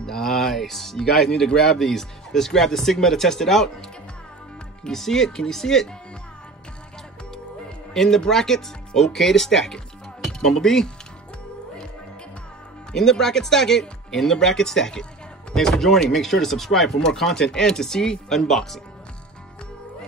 Nice. You guys need to grab these. Let's grab the Sigma to test it out. Can you see it? Can you see it? In the bracket, okay to stack it. Bumblebee. In the bracket, stack it. In the bracket, stack it. Thanks for joining. Make sure to subscribe for more content and to see unboxing.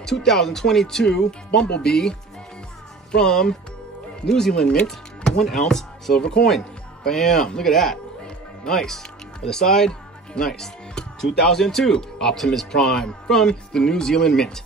2022 Bumblebee from New Zealand Mint, one ounce silver coin. Bam, look at that. Nice. Other side, nice. 2002 Optimus Prime from the New Zealand Mint.